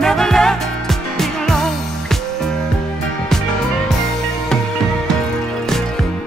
never left me alone.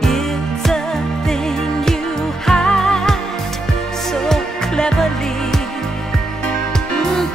It's a thing you hide so cleverly. Mhm.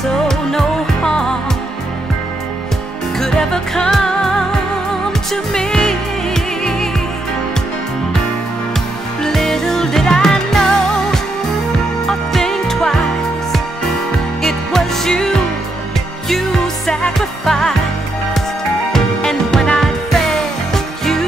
So no harm could ever come sacrificed. And when I fell, you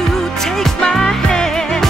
take my hand.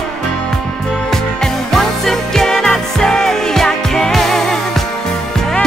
And once again I'd say I can.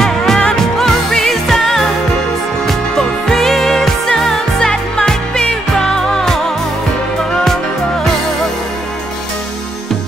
And for reasons, for reasons that might be wrong,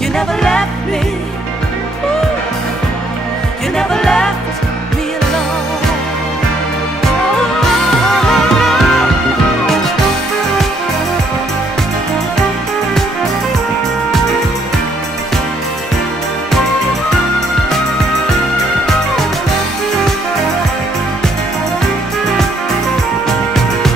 you never left me.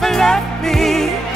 Never left me.